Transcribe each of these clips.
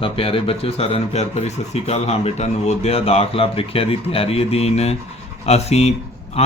ਤਾਂ ਪਿਆਰੇ ਬੱਚਿਓ, ਸਾਰਿਆਂ ਨੂੰ ਪਿਆਰ ਭਰੀ ਸਤਿ ਸ੍ਰੀ ਅਕਾਲ। ਹਾਂ ਬੇਟਾ, ਨਵੋਦਿਆ ਦਾਖਲਾ ਪ੍ਰੀਖਿਆ ਦੀ ਤਿਆਰੀ ਅਧੀਨ ਅਸੀਂ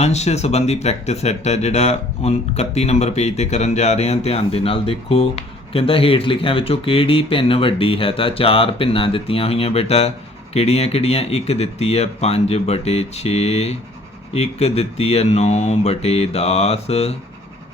ਅੰਸ਼ ਸੰਬੰਧੀ ਪ੍ਰੈਕਟਿਸ ਸੈੱਟ ਹੈ, ਜਿਹੜਾ ਉਨ- 31 ਨੰਬਰ ਪੇਜ ਤੇ ਕਰਨ ਜਾ ਰਹੇ ਹਾਂ। ਧਿਆਨ ਦੇ ਨਾਲ ਦੇਖੋ, ਕਹਿੰਦਾ ਹੇਠ ਲਿਖਿਆਂ ਵਿੱਚੋਂ ਕਿਹੜੀ ਭਿੰਨ ਵੱਡੀ ਹੈ? ਤਾਂ ਚਾਰ ਭਿੰਨਾਂ ਦਿੱਤੀਆਂ ਹੋਈਆਂ ਬੇਟਾ। ਕਿਹੜੀਆਂ ਕਿਹੜੀਆਂ? ਇੱਕ ਦਿੱਤੀ ਹੈ 5 ਬਟੇ 6 ਇੱਕ ਦਿੱਤੀ ਹੈ 9 ਬਟੇ 10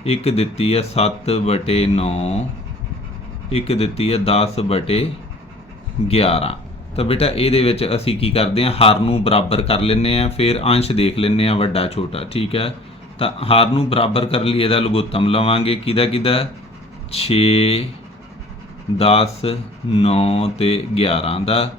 ਇੱਕ ਦਿੱਤੀ ਹੈ 7 ਬਟੇ 9 ਇੱਕ ਦਿੱਤੀ ਹੈ 10 ਬਟੇ 11 ਤਾਂ ਬੇਟਾ, ਇਹਦੇ ਵਿੱਚ ਅਸੀਂ ਕੀ ਕਰਦੇ ਹਾਂ? ਹਰ ਨੂੰ ਬਰਾਬਰ ਕਰ ਲੈਂਦੇ ਹਾਂ, ਫਿਰ ਅੰਸ਼ ਦੇਖ ਲੈਂਦੇ ਹਾਂ ਵੱਡਾ ਛੋਟਾ, ਠੀਕ ਹੈ? ਤਾਂ ਹਰ ਨੂੰ ਬਰਾਬਰ ਕਰਨ ਲਈ ਇਹਦਾ ਲਘੁੱਤਮ ਲਵਾਂਗੇ। ਕਿਹਦਾ ਕਿਹਦਾ? 6 10 9 ਤੇ 11 ਦਾ।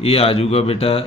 ਇਹ ਆ ਜਾਊਗਾ ਬੇਟਾ,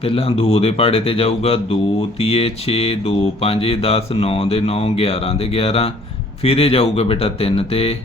ਪਹਿਲਾਂ 2 ਦੇ ਪਹਾੜੇ ਤੇ ਜਾਊਗਾ। 2 ਤੀਏ 6 2 5 10 9 ਦੇ 9 11 ਦੇ 11 ਫਿਰ ਇਹ ਜਾਊਗਾ ਬੇਟਾ 3 ਤੇ।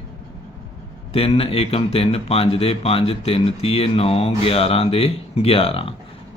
ਤਿੰਨ ਏਕਮ 3 5 ਦੇ 5 3 ਤੀਏ 9 11 ਦੇ 11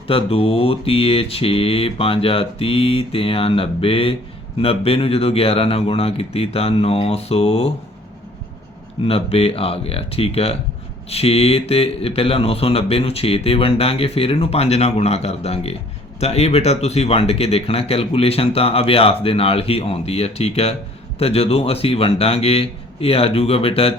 ਤਾਂ 2 ਤੀਏ 6 5 30 ਤੇ ਆ 90 90 ਨੂੰ ਜਦੋਂ 11 ਨਾਲ ਗੁਣਾ ਕੀਤੀ ਤਾਂ 990 ਆ ਗਿਆ, ਠੀਕ ਹੈ? 6 ਤੇ ਇਹ ਪਹਿਲਾਂ 990 ਨੂੰ 6 ਤੇ ਵੰਡਾਂਗੇ, ਫਿਰ ਇਹਨੂੰ 5 ਨਾਲ ਗੁਣਾ ਕਰ ਦਾਂਗੇ। ਤਾਂ ਇਹ ਬੇਟਾ ਤੁਸੀਂ ਵੰਡ ਕੇ ਦੇਖਣਾ, ਕੈਲਕੂਲੇਸ਼ਨ ਤਾਂ ਅਭਿਆਸ ਦੇ ਨਾਲ ਹੀ ਆਉਂਦੀ ਹੈ, ਠੀਕ ਹੈ? ਤਾਂ ਜਦੋਂ ਅਸੀਂ ਵੰਡਾਂਗੇ, ਇਹ ਆ ਜਾਊਗਾ ਬੇਟਾ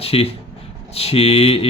6 6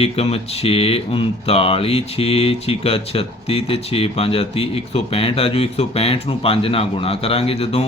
ਏਕਮ 6 39 6 ਛਿਕਾ 36 ਤੇ 6 5 30 165 ਆ ਜੂ 165 ਨੂੰ 5 ਨਾਲ ਗੁਣਾ ਕਰਾਂਗੇ ਜਦੋਂ,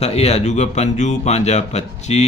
ਤਾਂ ਇਹ ਆਜੂਗਾ ਜਾਊਗਾ ਪੰਜੂ 5 25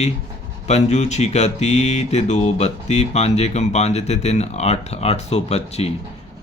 ਪੰਜੂ ਛਿਕਾ 30 ਤੇ 2 32 5 ਏਕਮ 5 ਤੇ 3 8 825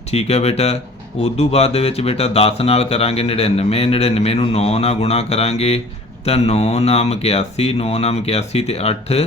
ਠੀਕ ਹੈ ਬੇਟਾ, ਉਦੋਂ ਬਾਅਦ ਦੇ ਵਿੱਚ ਬੇਟਾ 10 ਨਾਲ ਕਰਾਂਗੇ 99 99 ਨੂੰ 9 ਨਾਲ ਗੁਣਾ ਕਰਾਂਗੇ, ਤਾਂ 9 ਨਾਮ 81 9 ਨਾਮ 81 ਤੇ 8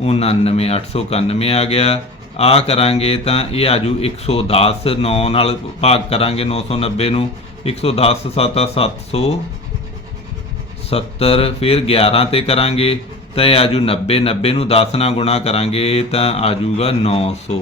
99 891 ਆ ਗਿਆ। ਆ ਕਰਾਂਗੇ ਤਾਂ ਇਹ ਆਜੂ 110 9 ਨਾਲ ਭਾਗ ਕਰਾਂਗੇ 990 ਨੂੰ। 110 7 770 ਫਿਰ 11 ਤੇ ਕਰਾਂਗੇ ਤਾਂ ਇਹ ਆਜੂ 90 90 ਨੂੰ 10 ਨਾਲ ਗੁਣਾ ਕਰਾਂਗੇ ਤਾਂ ਆਜੂਗਾ 900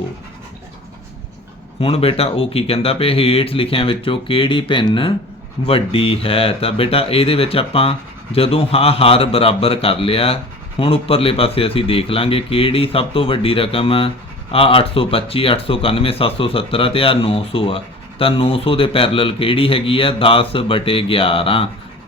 ਹੁਣ ਬੇਟਾ ਉਹ ਕੀ ਕਹਿੰਦਾ ਪਿਆ ਹੇਠ ਲਿਖਿਆਂ ਵਿੱਚੋਂ ਕਿਹੜੀ ਭਿੰਨ ਵੱਡੀ ਹੈ? ਤਾਂ ਬੇਟਾ ਇਹਦੇ ਵਿੱਚ ਆਪਾਂ ਜਦੋਂ ਹਾਂ, ਹਰ ਬਰਾਬਰ ਕਰ ਲਿਆ ਹੁਣ ਉੱਪਰਲੇ ਪਾਸੇ ਅਸੀਂ ਦੇਖ ਲਾਂਗੇ ਕਿਹੜੀ ਸਭ ਤੋਂ ਵੱਡੀ ਰਕਮ ਆ। ਆ 825 891 717 ਤੇ ਆ 900 ਆ। ਤਾਂ 900 ਦੇ ਪੈਰਲਲ ਕਿਹੜੀ ਹੈਗੀ ਆ? 10 ਬਟੇ 11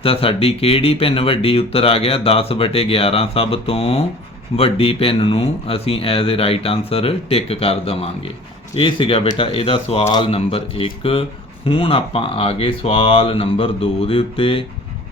ਤਾਂ ਸਾਡੀ ਕਿਹੜੀ ਭਿੰਨ ਵੱਡੀ ਉੱਤਰ ਆ ਗਿਆ? 10 ਬਟੇ 11 ਸਭ ਤੋਂ ਵੱਡੀ ਭਿੰਨ ਨੂੰ ਅਸੀਂ as a right answer tick ਕਰ ਦਵਾਂਗੇ। ਇਹ ਸੀਗਾ ਬੇਟਾ ਇਹਦਾ ਸਵਾਲ ਨੰਬਰ 1 ਹੁਣ ਆਪਾਂ ਆ ਗਏ ਸਵਾਲ ਨੰਬਰ 2 ਦੇ ਉੱਤੇ।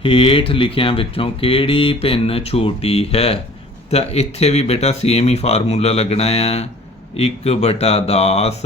ਹੇਠ ਲਿਖਿਆਂ ਵਿੱਚੋਂ ਕਿਹੜੀ ਭਿੰਨ ਛੋਟੀ ਹੈ? ਤਾਂ ਇੱਥੇ ਵੀ ਬੇਟਾ ਸੇਮ ਹੀ ਫਾਰਮੂਲਾ ਲੱਗਣਾ ਆ। 1 ਬਟਾ 10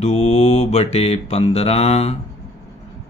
2 ਬਟੇ 15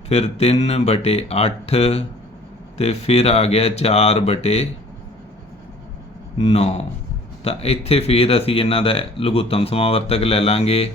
ਫਿਰ 3 ਬਟੇ 8 ਤੇ ਫਿਰ ਆ ਗਿਆ 4 ਬਟੇ 9 ਤਾਂ ਇੱਥੇ ਫਿਰ ਅਸੀਂ ਇਹਨਾਂ ਦਾ ਲਘੁੱਤਮ ਸਮਾਵਰਤਕ ਲੈ ਲਾਂਗੇ।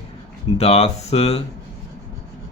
10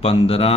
15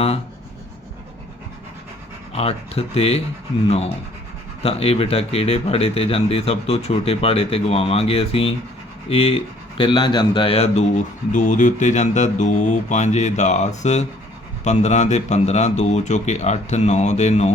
8 ਤੇ 9 ਤਾਂ ਇਹ ਬੇਟਾ ਕਿਹੜੇ ਪਹਾੜੇ ਤੇ ਜਾਂਦੀ? ਸਭ ਤੋਂ ਛੋਟੇ ਪਹਾੜੇ ਤੇ ਗਵਾਵਾਂਗੇ ਅਸੀਂ। ਇਹ ਪਹਿਲਾਂ ਜਾਂਦਾ ਆ 2 2 ਦੇ ਉੱਤੇ ਜਾਂਦਾ 2 5 10 15 ਦੇ 15 2 ਚੋਕੇ 8 9 ਦੇ 9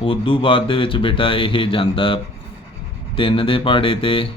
ਉਦੋਂ ਬਾਅਦ ਦੇ ਵਿੱਚ ਬੇਟਾ ਇਹ ਜਾਂਦਾ 3 ਦੇ ਪਹਾੜੇ ਤੇ।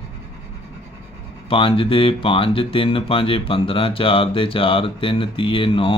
5 ਦੇ 5 3 5 15 4 ਦੇ 4 3 ਤੀਏ 9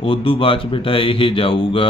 ਉਦੋਂ ਬਾਅਦ ਚ ਬੇਟਾ ਇਹ ਜਾਊਗਾ।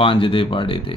ਪੰਜ ਦੇ ਪਾੜੇ ਤੇ।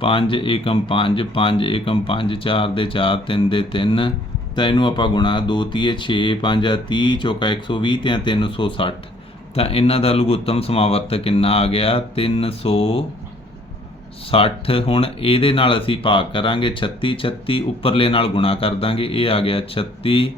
5 ਏਕਮ 5 5 ਏਕਮ 5 4 ਦੇ 4 3 ਦੇ 3 ਤਾਂ ਇਹਨੂੰ ਆਪਾਂ ਗੁਣਾ 2 ਤੀਏ 6 5 30 ਚੌਕਾ 120 ਤੇ 360 ਤਾਂ ਇਹਨਾਂ ਦਾ ਲਘੁੱਤਮ ਸਮਾਵਰਤਕ ਕਿੰਨਾ ਆ ਗਿਆ? 360 ਹੁਣ ਇਹਦੇ ਨਾਲ ਅਸੀਂ ਭਾਗ ਕਰਾਂਗੇ। 36 36 ਉੱਪਰਲੇ ਨਾਲ ਗੁਣਾ ਕਰ ਦਾਂਗੇ। ਇਹ ਆ ਗਿਆ 36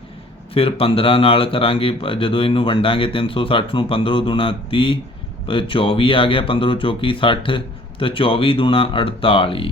ਫਿਰ 15 ਨਾਲ ਕਰਾਂਗੇ। ਪ- ਜਦੋਂ ਇਹਨੂੰ ਵੰਡਾਂਗੇ 360 ਨੂੰ 15 ਦੁਣਾ 30 24 ਆ ਗਿਆ 15 ਚੌਕੀ 60 ਤਾਂ 24 ਦੁਣਾ 48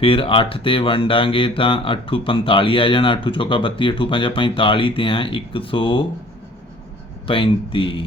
ਫਿਰ 8 ਤੇ ਵੰਡਾਂਗੇ ਤਾਂ 8 45 ਆ ਜਾਣਾ 8 ਚੌਕਾ 32 8 5 45 ਤੇ ਆ 135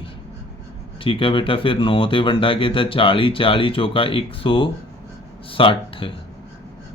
ਠੀਕ ਹੈ ਬੇਟਾ, ਫਿਰ 9 ਤੇ ਵੰਡਾਂਗੇ ਤਾਂ 40 40 ਚੌਕਾ 160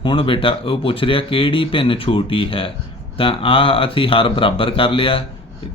ਹੁਣ ਬੇਟਾ, ਉਹ ਪੁੱਛ ਰਿਹਾ ਕਿਹੜੀ ਭਿੰਨ ਛੋਟੀ ਹੈ? ਤਾਂ ਆ ਅਸੀਂ ਹਰ ਬਰਾਬਰ ਕਰ ਲਿਆ।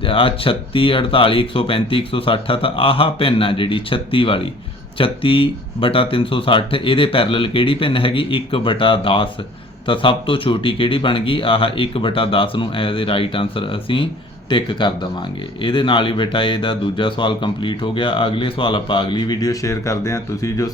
ਆ 36 48 135 160 ਆ ਤਾਂ ਆਹ ਪਿੰਨ ਆ ਜਿਹੜੀ 36 ਵਾਲੀ। 36 ਬਟਾ 360 ਇਹਦੇ ਪੈਰਲਲ ਕਿਹੜੀ ਪਿੰਨ ਹੈਗੀ? 1 ਬਟਾ 10 ਤਾਂ ਸਭ ਤੋਂ ਛੋਟੀ ਕਿਹੜੀ ਬਣ ਗਈ? ਆਹ 1 ਬਟਾ 10 ਨੂੰ ਐਜ਼ ਏ ਰਾਈਟ ਆਨਸਰ ਅਸੀਂ ਟਿਕ ਕਰ ਦਵਾਂਗੇ। ਇਹਦੇ ਨਾਲ ਹੀ ਬੇਟਾ ਇਹਦਾ ਦੂਜਾ ਸਵਾਲ ਕੰਪਲੀਟ ਹੋ ਗਿਆ। ਅਗਲੇ ਸਵਾਲ ਆਪਾਂ ਅਗਲੀ ਵੀਡੀਓ ਸ਼ੇਅਰ ਕਰਦੇ ਹਾਂ। ਤੁਸੀਂ ਜੋ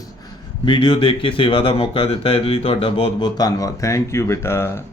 ਵੀਡੀਓ ਦੇਖ ਕੇ ਸੇਵਾ ਦਾ ਮੌਕਾ ਦਿੱਤਾ, ਇਹਦੇ ਲਈ ਤੁਹਾਡਾ ਬਹੁਤ ਬਹੁਤ ਧੰਨਵਾਦ। ਥੈਂਕ ਯੂ ਬੇਟਾ।